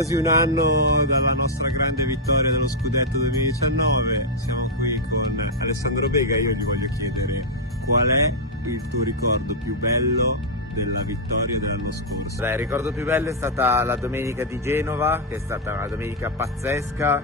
quasi un anno dalla nostra grande vittoria dello scudetto 2019, siamo qui con Alessandro Bega e io gli voglio chiedere qual è il tuo ricordo più bello della vittoria dell'anno scorso? Beh, il ricordo più bello è stata la domenica di Genova, che è stata una domenica pazzesca,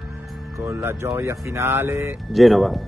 con la gioia finale. Genova,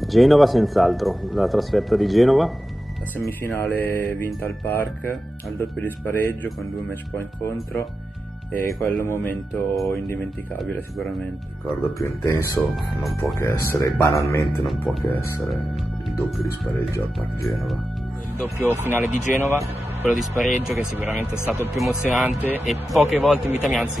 Genova senz'altro, la trasferta di Genova la semifinale vinta al park, al doppio di spareggio con due match point contro e quello momento indimenticabile sicuramente. Il ricordo più intenso non può che essere, banalmente non può che essere il doppio di spareggio al Park Genova. Il doppio finale di Genova, quello di spareggio che sicuramente è stato il più emozionante e poche volte in vita mia, anzi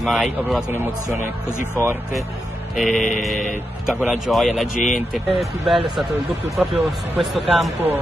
mai, ho provato un'emozione così forte e tutta quella gioia, la gente. Il più bello è stato il doppio proprio su questo campo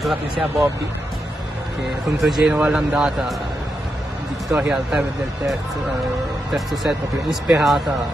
giocato insieme a Bobby che contro Genova all'andata vittoria al termine del terzo, eh, terzo set proprio insperata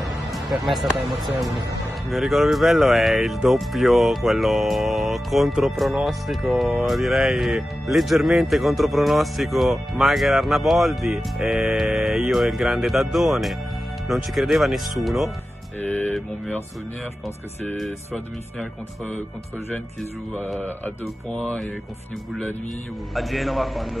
per me è stata un'emozione unica il mio ricordo più bello è il doppio, quello contropronostico, direi leggermente contropronostico Magher Arnaboldi, e io e il grande Daddone, non ci credeva nessuno, Et mon meilleur souvenir, je pense que c'est soit demi-finale contre, contre Gênes qui se joue à, à, deux points et qu'on finit au bout de la nuit. Ou... A Genova quando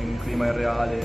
in un clima irreale,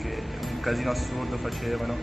che un casino assurdo facevano,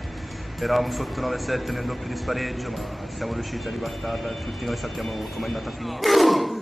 eravamo sotto 9-7 nel doppio di spareggio ma siamo riusciti a ribaltarla tutti noi sappiamo com'è andata a finire.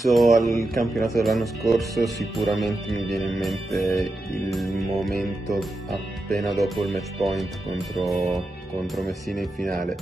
penso al campionato dell'anno scorso sicuramente mi viene in mente il momento appena dopo il match point contro, contro Messina in finale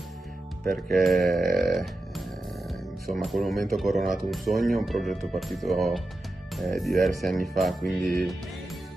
perché insomma quel momento ha coronato un sogno, un progetto partito eh, diversi anni fa quindi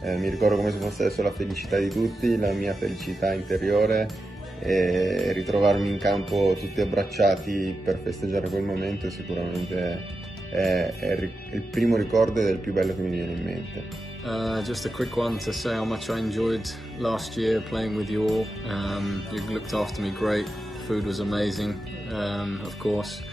eh, mi ricordo come se fosse adesso la felicità di tutti, la mia felicità interiore e ritrovarmi in campo tutti abbracciati per festeggiare quel momento sicuramente è, è il primo ricordo ed è il più bello che mi viene in mente. Uh, just a quick one to say how much I enjoyed last year playing with you all. Um, you looked after me great. Food was amazing, um, of course,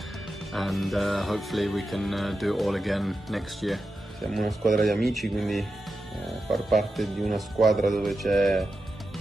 and uh, hopefully we can uh, do it all again next year. Siamo una squadra di amici, quindi eh, far parte di una squadra dove c'è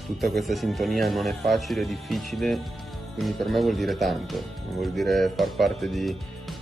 tutta questa sintonia non è facile, è difficile, quindi per me vuol dire tanto, vuol dire far parte di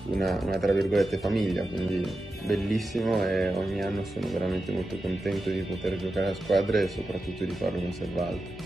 una, una tra virgolette famiglia, quindi bellissimo e ogni anno sono veramente molto contento di poter giocare a squadre e soprattutto di farlo con Selvalta.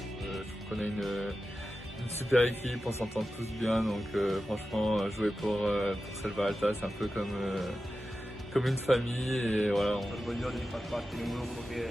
Super équipe, on s'entend tous bien, donc euh, franchement jouer pour, euh, pour Selvalta c'est un peu comme, euh, comme une famille e voilà. On... Orgoglioso di far parte di un gruppo che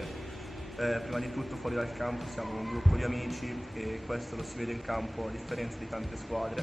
eh, prima di tutto fuori dal campo siamo un gruppo di amici e questo lo si vede in campo a differenza di tante squadre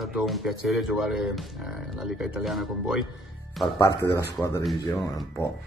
stato un piacere giocare eh, la Lega Italiana con voi. Far parte della squadra di Vigevano è un po'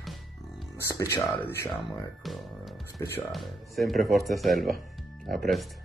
speciale, diciamo, ecco, speciale. Sempre Forza Selva, a presto.